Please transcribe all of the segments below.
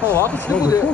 Coloca se puder.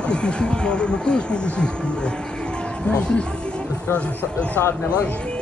não né, mas...